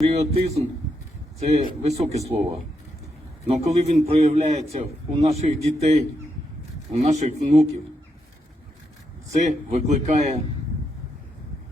Патріотизм це високе слово. Але коли він проявляється у наших дітей, у наших внуків, це викликає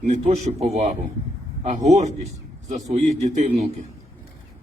не то що повагу, а гордість за своїх дітей і внуків.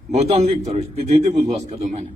Богдан Вікторович, підійди, будь ласка, до мене.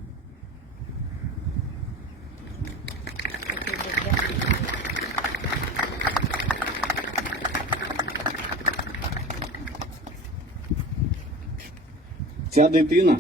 Ця дитина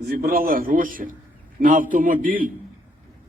зібрала гроші на автомобіль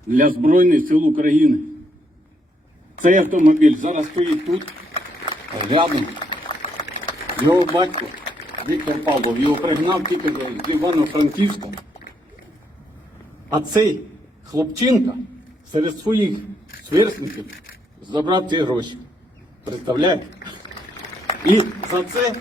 для Збройних сил України. Цей автомобіль зараз стоїть тут, рядом. Його батько Віктор Павлов його пригнав тільки з Івано-Франківська. А цей хлопчинка серед своїх сверстників забрав ці гроші. Представляєте? І за це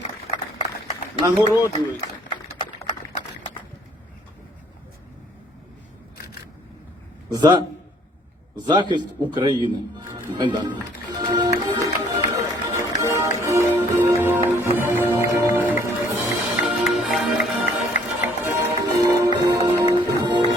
нагороджується. За захист України. Медаль.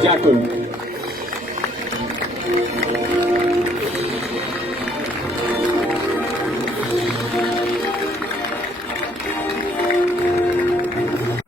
Дякую.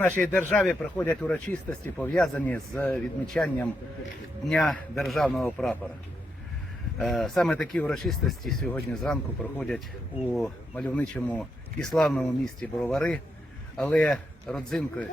Нашій державі проходять урочистості, пов'язані з відмічанням Дня державного прапора. Е, Саме такі урочистості сьогодні зранку проходять у мальовничому і славному місті Бровари, але родзинкою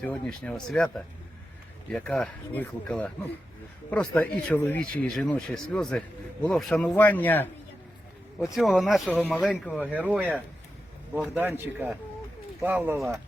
сьогоднішнього свята, яка викликала ну, просто і чоловічі, і жіночі сльози, було вшанування оцього нашого маленького героя Богданчика Павлова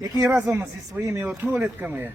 який разом зі своїми однолітками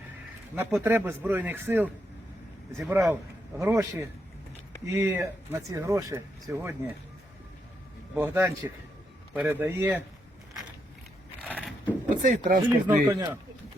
на потреби Збройних сил зібрав гроші. І на ці гроші сьогодні Богданчик передає оцей транспортний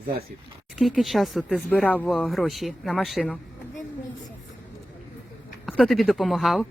засіб. Скільки часу ти збирав гроші на машину? Один місяць. А хто тобі допомагав?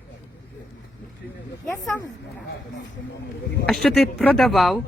Я сам збирав А що ти продавав?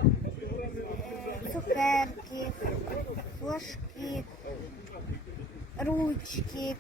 Флажки, ручки,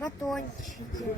батончики.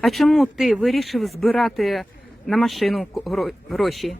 А чому ти вирішив збирати на машину гро- гроші?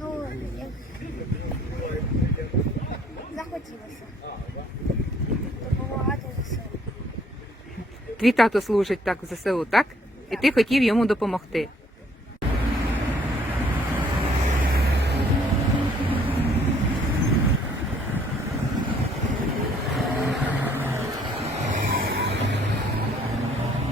Ну, як захотілося допомагати ЗСУ. Твій тато служить так в ЗСУ, так? І ти хотів йому допомогти.